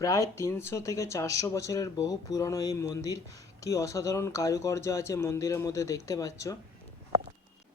প্রায় তিনশো থেকে চারশো বছরের বহু পুরনো এই মন্দির কি অসাধারণ কারুকার্য আছে মন্দিরের মধ্যে দেখতে পাচ্ছ?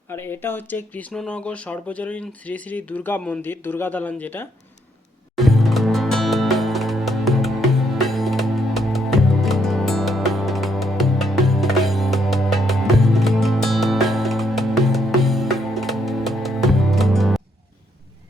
আর এটা হচ্ছে কৃষ্ণনগর সর্বজনীন শ্রী শ্রী দুর্গা মন্দির, দুর্গা দালান যেটা।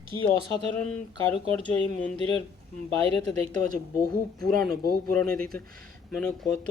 কি অসাধারণ কারুকার্য এই মন্দিরের বাইরেতে দেখতে পাচ্ছ, বহু পুরানো বহু পুরানো দেখতে মানে কত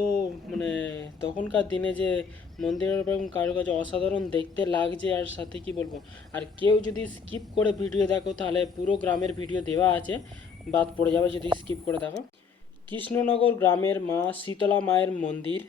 মানে তখনকার দিনে যে মন্দিরের এরকম কারুকার্য অসাধারণ দেখতে লাগছে আর সাথে কি বলব? আর কেউ যদি স্কিপ করে ভিডিও দেখো, তাহলে পুরো গ্রামের ভিডিও দেওয়া আছে, বাদ পড়ে যাবে যদি স্কিপ করে দেখো। কৃষ্ণনগর গ্রামের মা শীতলা মায়ের মন্দির।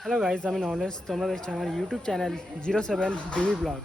হ্যালো গাইজ আমি নলেজ তোমরা দেখছ আমার YouTube channel zero seven DB blog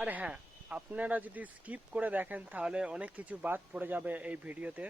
আর হ্যাঁ আপনারা যদি স্কিপ করে দেখেন, তাহলে অনেক কিছু বাদ পড়ে যাবে এই ভিডিওতে।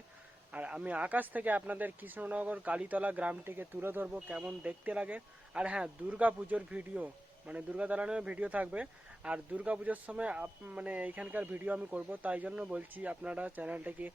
আর আমি আকাশ থেকে আপনাদের কৃষ্ণনগর কালীতলা গ্রামটিকে তুলে ধরবো, কেমন দেখতে লাগে। আর হ্যাঁ দুর্গা পুজোর ভিডিও মানে দুর্গা দালানের ভিডিও থাকবে। আর দুর্গা পুজোর সময় মানে এইখানকার ভিডিও আমি করব, তাই জন্য বলছি আপনারা চ্যানেলটাকে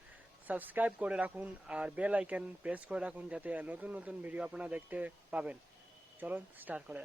সাবস্ক্রাইব করে রাখুন আর বেল আইকন প্রেস করে রাখুন, যাতে নতুন নতুন ভিডিও আপনারা দেখতে পাবেন। চলুন স্টার্ট করে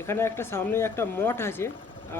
এখানে একটা সামনে একটা মঠ আছে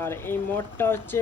আর এই মঠটা হচ্ছে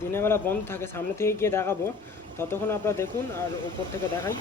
দিনের বেলা বন্ধ থাকে, সামনে থেকে গিয়ে দেখাবো। ততক্ষণ আপনারা দেখুন আর ওপর থেকে দেখাই।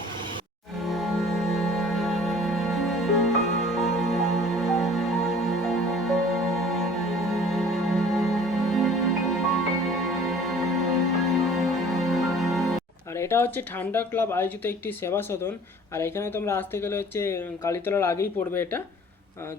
আর এটা হচ্ছে ঠান্ডা ক্লাব আয়োজিত একটি সেবা সদন। আর এখানে তোমরা আসতে গেলে হচ্ছে, কালীতলার আগেই পড়বে এটা।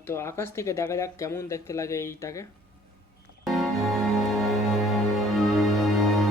তো আকাশ থেকে দেখা যাক কেমন দেখতে লাগে এইটাকে।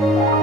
কৃষ্ণনগর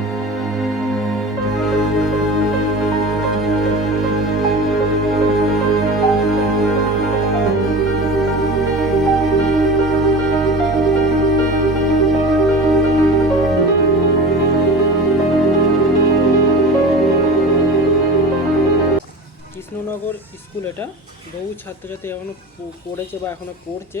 পড়েছে বা এখনও পড়ছে।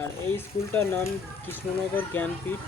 আর এই স্কুলটার নাম কৃষ্ণনগর জ্ঞানপীঠ,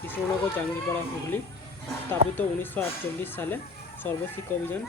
কৃষ্ণনগর জাঙ্গিপাড়া হুগলি, স্থাপিত উনিশশো আটচল্লিশ সালে সর্বশিক্ষা অভিযান।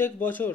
প্রত্যেক বছর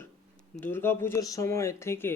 দুর্গাপুজোর সময় থেকে,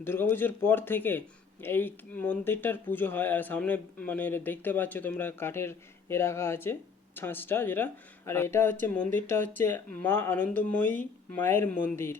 দুর্গাপুজোর পর থেকে এই মন্দিরটার পুজো হয়। আর সামনে মানে দেখতে পাচ্ছ তোমরা কাঠের এ রাখা আছে, ছাঁচটা যেটা। আর এটা হচ্ছে, মন্দিরটা হচ্ছে মা আনন্দময়ী মায়ের মন্দির।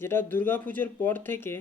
যেটা দুর্গাপুজোর পর থেকে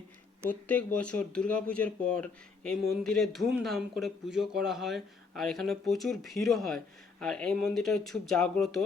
প্রত্যেক বছর দুর্গাপুজোর পর এই মন্দিরে ধুমধাম করে পুজো করা হয় আর এখানে প্রচুর ভিড়ও হয়। আর এই মন্দিরটা খুব জাগ্রত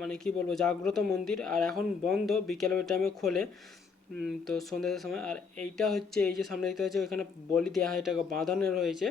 মানে কি বলব, জাগ্রত মন্দির। আর এখন বন্ধ, বিকেলের টাইমে খোলে। তো সন্ধ্যার সময়। আর এইটা হচ্ছে, এই যে সামনে দেখতে পাচ্ছি ওখানে বলি দেওয়া হয়, এটাকে বাঁধানো রয়েছে।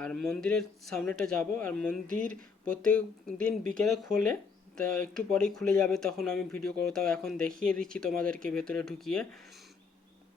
আর মন্দিরের সামনেটা যাব। আর মন্দির প্রত্যেক দিন বিকেলে খোলে। তা একটু পরেই খুলে যাবে, তখন আমি ভিডিও করব। তাও এখন দেখিয়ে দিচ্ছি তোমাদেরকে ভেতরে ঢুকিয়ে।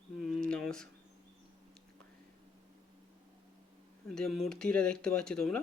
উম, নমস্কার যে মূর্তিটা দেখতে পাচ্ছ তোমরা।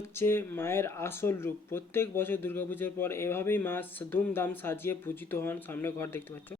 হচ্ছে মায়ের আসল রূপ। প্রত্যেক বছর দুর্গাপুজোর পর এভাবেই মা ধুমধাম সাজিয়ে পূজিত হন সামনে ঘর, দেখতে পাচ্ছ?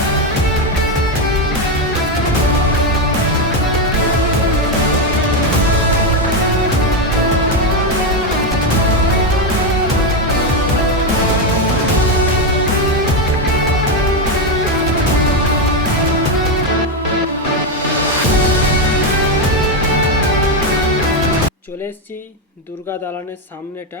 এসেছি দুর্গা দালানের সামনেটা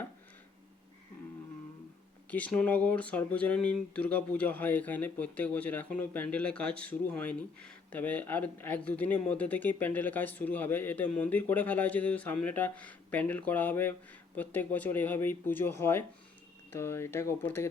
কৃষ্ণনগর সর্বজনীন দুর্গা পূজা হয় এখানে প্রত্যেক বছর। এখনও প্যান্ডেলের কাজ শুরু হয়নি। তবে আর এক দুদিনের মধ্যে থেকেই প্যান্ডেলের কাজ শুরু হবে। এটা মন্দির করে ফেলা হয়েছে তো সামনেটা প্যান্ডেল করা হবে প্রত্যেক বছর এভাবেই পুজো হয়। তো এটাকে ওপর থেকে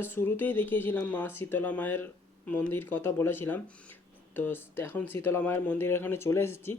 তোমাদের শুরুতেই দেখিয়েছিলাম মা শীতলা মায়ের মন্দির কথা বলেছিলাম। তো এখন শীতলা মায়ের মন্দিরের এখানে চলে এসেছি।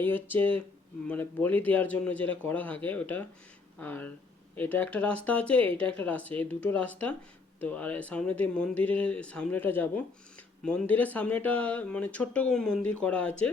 এই হচ্ছে মানে বলি দেওয়ার জন্য যেটা করা থাকে ওটা। আর এটা একটা রাস্তা আছে এটা একটা রাস্তা, এই দুটো রাস্তা। তো আর সামনে দিয়ে মন্দিরের সামনেটা যাব। মন্দিরের সামনেটা মানে ছোট্ট মন্দির করা আছে,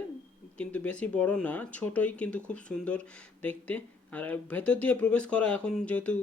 কিন্তু বেশি বড় না, ছোটই কিন্তু খুব সুন্দর দেখতে। আর ভেতর দিয়ে প্রবেশ করা এখন যেহেতু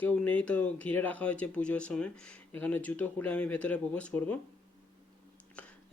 কেউ নেই তো ঘিরে রাখা হয়েছে পুজোর সময়। এখানে জুতো খুলে আমি ভেতরে প্রবেশ করব।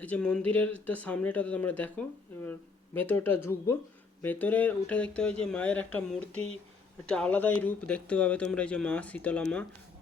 এই যে মন্দিরের সামনেটা তো তোমরা দেখো, এবার ভেতরটা ঢুকবো। ভেতরে উঠে দেখতে হয় যে মায়ের একটা মূর্তি, একটা আলাদাই রূপ দেখতে পাবে তোমরা, এই যে মা শীতলা মা,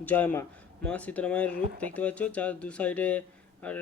জয় মা। মা শীতলা মায়ের রূপ দেখতে পাচ্ছ যার দু সাইডে আর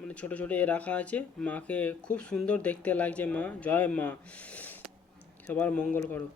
মানে ছোট ছোট এ রাখা আছে। মাকে খুব সুন্দর দেখতে লাগছে মা, জয় মা। সবার মঙ্গল করো।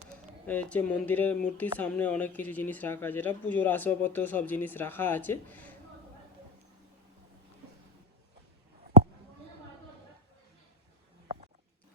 যে মন্দিরের মূর্তির সামনে অনেক কিছু জিনিস রাখা আছে। এটা পুজোর আসবাবপত্র, সব জিনিস রাখা আছে।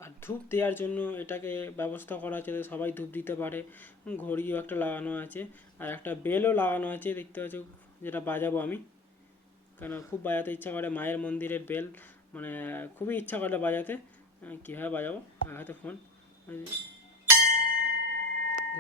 আর ধূপ দেওয়ার জন্য এটাকে ব্যবস্থা করা আছে সবাই ধূপ দিতে পারে। ঘড়িও একটা লাগানো আছে, আর একটা বেলও লাগানো আছে, দেখতে পাচ্ছ, যেটা বাজাবো আমি। কেন, খুব বাজাতে ইচ্ছা করে মায়ের মন্দিরের বেল মানে খুবই ইচ্ছা করে বাজাতে। কীভাবে বাজাবো? হাতে ফোন।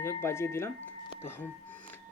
যাই বাজিয়ে দিলাম। তো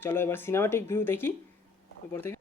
চলো এবার সিনেমাটিক ভিউ দেখি উপর থেকে।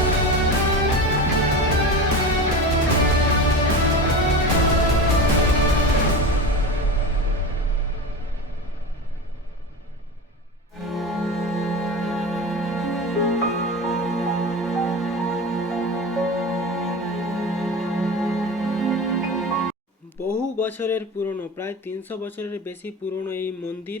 বছরের পুরনো, প্রায় তিনশো বছরের বেশি পুরনো এই মন্দির।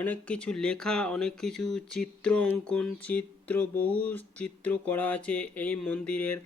অনেক কিছু লেখা, অনেক কিছু চিত্র অঙ্কন, চিত্র বহু চিত্র করা আছে এই মন্দিরের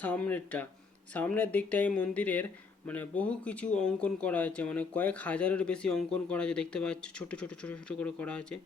সামনেরটা। সামনের দিকটা এই মন্দিরের মানে বহু কিছু অঙ্কন করা আছে মানে কয়েক হাজারের বেশি অঙ্কন করা আছে, দেখতে পাচ্ছ, ছোট ছোট ছোট ছোট করে করা আছে।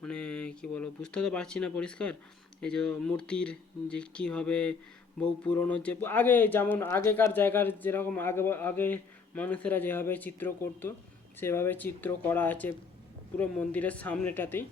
মানে কি বলব, বুঝতে তো পারছি না পরিষ্কার। এই যে মূর্তির যে কীভাবে বহু পুরনো যে, আগে যেমন আগেকার জায়গার যেরকম আগে আগে মানুষেরা যেভাবে চিত্র করতো, সেভাবে চিত্র করা আছে পুরো মন্দিরের সামনেটাতেই।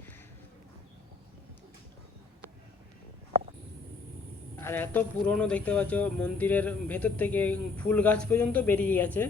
আর এত পুরনো দেখতে পাচ্ছ, মন্দিরের ভেতর থেকে ফুল গাছ পর্যন্ত বেরিয়ে গেছে,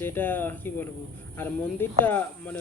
যেটা কি বলব? আর মন্দিরটা মানে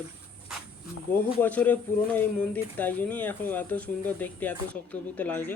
বহু বছরের পুরনো এই মন্দির, তাই জন্যই এখন এত সুন্দর দেখতে, এত শক্তপোক্ত লাগছে।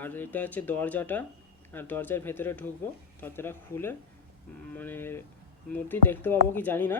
আর এটা হচ্ছে দরজাটা, আর দরজার ভেতরে ঢুকবো, দরজাটা খুলে মানে মূর্তি দেখতে পাবো কি জানি না।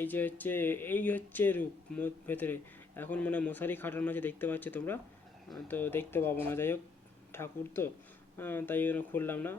এই যে হচ্ছে, এই হচ্ছে রূপ ভেতরে। এখন মানে মশারি খাটানো আছে দেখতে পাচ্ছ তোমরা। তো দেখতে পাবো না, যাই হোক, ঠাকুর তো। তাই জন্য খুললাম না।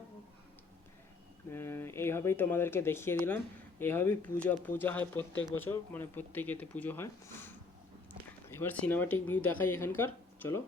এইভাবেই তোমাদেরকে দেখিয়ে দিলাম। এইভাবেই পূজা পূজা হয় প্রত্যেক বছর মানে প্রত্যেক এতে পুজো হয়। এবার সিনেমাটিক ভিউ দেখাই এখানকার। চলো।